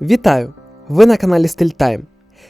Вітаю! Ви на каналі StillTime.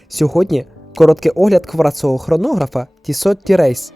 Сьогодні короткий огляд кварцового хронографа Tissot T-Race.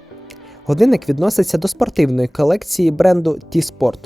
Годинник відноситься до спортивної колекції бренду T-Sport.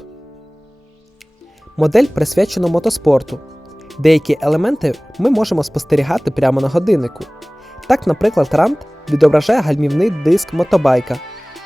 Модель присвячена мотоспорту. Деякі елементи ми можемо спостерігати прямо на годиннику. Так, наприклад, рант відображає гальмівний диск мотобайка,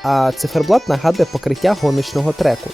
а циферблат нагадує покриття гоночного треку.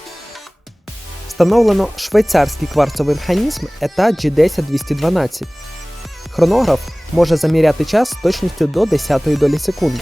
Встановлено швейцарський кварцовий механізм ETA G10212. Хронограф може заміряти час з точністю до 10 долі секунди.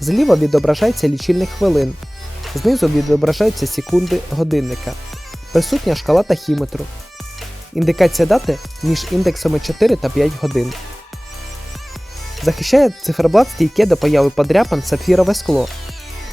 Зліва відображається лічильник хвилин, знизу відображаються секунди годинника, присутня шкала тахіметру, індикація дати між індексами 4 та 5 годин. Захищає циферблат стійке до появи подряпин сапфірове скло,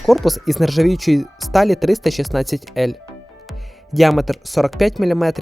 корпус із нержавіючої сталі 316L діаметр 45 мм,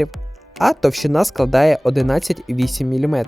а товщина складає 11,8 мм.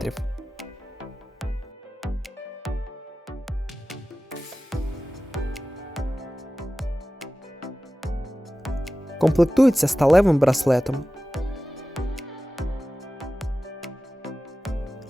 Комплектується сталевим браслетом.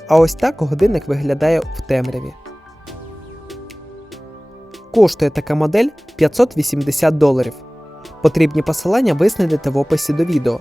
А ось так годинник виглядає в темряві. Коштує така модель 580 доларів. Потрібні посилання ви знайдете в описі до відео.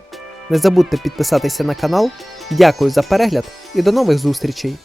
Не забудьте підписатися на канал. Дякую за перегляд і до нових зустрічей!